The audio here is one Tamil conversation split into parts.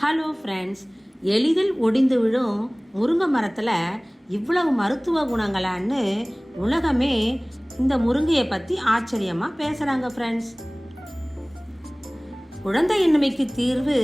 ஹலோ ஃப்ரெண்ட்ஸ் எளிதில் ஒடிந்து விழும் முருங்கை மரத்தில் இவ்வளவு மருத்துவ குணங்களான்னு உலகமே இந்த முருங்கையை பற்றி ஆச்சரியமாக பேசுகிறாங்க ஃப்ரெண்ட்ஸ் குழந்தை இன்மைக்கு தீர்வு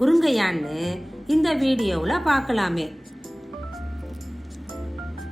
முருங்கையான்னு இந்த வீடியோவில் பார்க்கலாமே.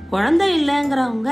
குழந்தை இல்லைங்கிறவங்க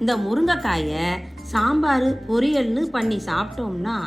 இந்த முருங்கைக்காயை சாம்பார் பொரியல்னு பண்ணி சாப்பிட்டோம்னா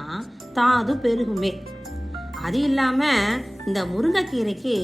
தாது பெருகுமே. அது இல்லாமல் இந்த முருங்கைக்கீரைக்கு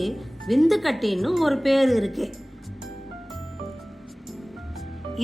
விந்து கட்டின்னு ஒரு பேர் இருக்கு.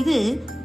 இது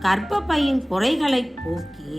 கர்ப்பப்பையின் குறைகளை போக்கி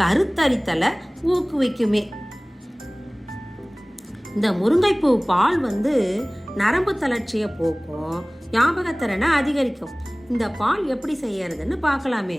கருத்தரித்தலை ஊக்குவிக்குமே. இந்த முருங்கைப்பூ பால் வந்து நரம்பு தளர்ச்சியை போக்கும் ஞாபகத்திறனை அதிகரிக்கும். இந்த பால் எப்படி செய்யறதுன்னு பார்க்கலாமே.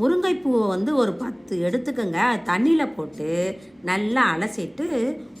முருங்கைப்பூவை வந்து ஒரு பத்து எடுத்துக்கோங்க. தண்ணியில் போட்டு நல்லா அலசிட்டு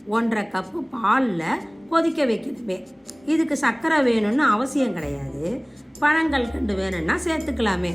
ஒன்றரை கப்பு பாலில் கொதிக்க வைக்கணுமே. இதுக்கு சர்க்கரை வேணும்னு அவசியம் கிடையாது. பழங்கள் கண்டு வேணும்னா சேர்த்துக்கலாமே.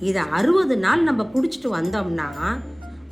இதை அறுபது நாள் நம்ம குடிச்சிட்டு வந்தோம்னா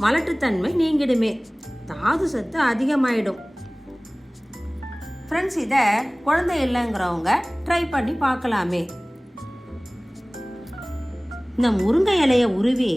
மலட்டுத்தன்மை நீங்கிடுமே. தாது சத்து அதிகமாயிடும். ஃப்ரெண்ட்ஸ் இதை குழந்தை இல்லைங்கிறவங்க ட்ரை பண்ணி பார்க்கலாமே. இந்த முருங்கை இலையை உருவி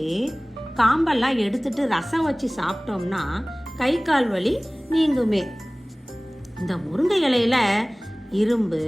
காம்பெல்லாம் எடுத்துட்டு ரசம் வச்சு சாப்பிட்டோம்னா கை கால் வலி நீங்குமே இந்த முருங்கை இலையில இரும்பு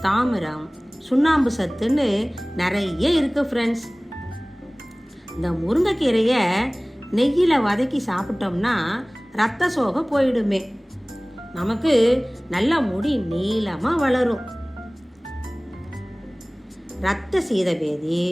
தாமிரம் சுண்ணாம்பு சத்துன்னு நிறைய இருக்கு ஃப்ரெண்ட்ஸ் இந்த முருங்கைக்கீரையை நெய்யில் வதக்கி சாப்பிட்டோம்னா ரத்த சோகம் போயிடுமே. நமக்கு நல்ல முடி நீளமாக வளரும். ரத்த சீதபேதி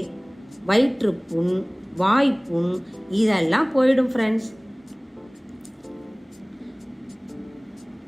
வயிற்றுப்புண் வாய்ப்புண் இதெல்லாம் போயிடும் ஃப்ரெண்ட்ஸ்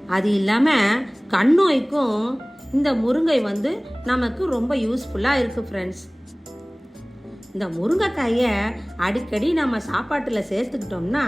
அது இல்லாமல் கண் நோய்க்கும் இந்த முருங்கை வந்து நமக்கு ரொம்ப யூஸ்ஃபுல்லாக இருக்குது ஃப்ரெண்ட்ஸ் இந்த முருங்கைக்காயை அடிக்கடி நம்ம சாப்பாட்டில் சேர்த்துக்கிட்டோம்னா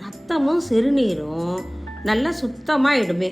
ரத்தமும் சிறுநீரும் நல்லா சுத்தமாகிடுமே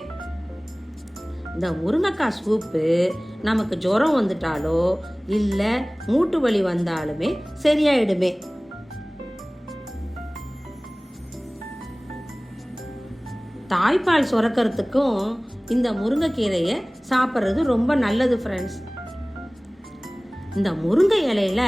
இந்த முருங்கைக்காய் சூப்பு நமக்கு ஜுரம் வந்துட்டாலோ இல்லை மூட்டு வலி வந்தாலுமே சரியாயிடுமே. தாய்ப்பால் சுரக்கிறதுக்கும் இந்த முருங்கைக்கீரையை சாப்பிட்றது ரொம்ப நல்லது ஃப்ரெண்ட்ஸ் இந்த முருங்கை இலையில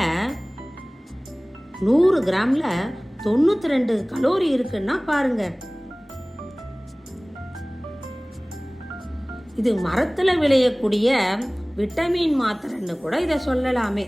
நூறு கிராமில் தொண்ணூற்றி ரெண்டு கலோரி இருக்குன்னா பாருங்கள் இது மரத்தில் விளையக்கூடிய விட்டமின் மாத்திரைன்னு கூட இதை சொல்லலாமே.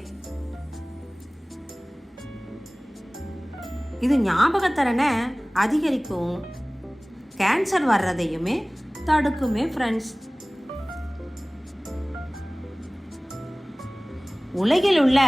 இது ஞாபகத்திறனை அதிகரிக்கும். கேன்சர் வர்றதையுமே தடுக்குமே ஃப்ரெண்ட்ஸ் உலகில் உள்ள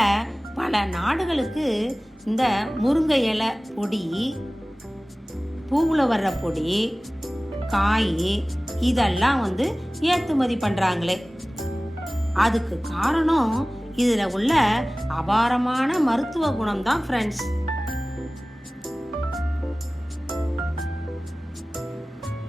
பல நாடுகளுக்கு இந்த முருங்கை இலை பொடி பூவில் வர்ற பொடி காய் இதெல்லாம் வந்து ஏற்றுமதி பண்ணுறாங்களே அதுக்கு காரணம் இதில் உள்ள அபாரமான மருத்துவ குணம் தான் ஃப்ரெண்ட்ஸ்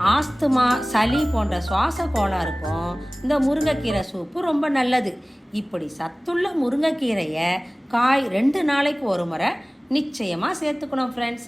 ஆஸ்துமா சளி போன்ற சுவாச கோளாறுக்கும் இந்த முருங்கைக்கீரை சூப்பு ரொம்ப நல்லது. இப்படி சத்துள்ள முருங்கைக்கீரையை காய் ரெண்டு நாளைக்கு ஒரு முறை நிச்சயமாக சேர்த்துக்கணும் ஃப்ரெண்ட்ஸ்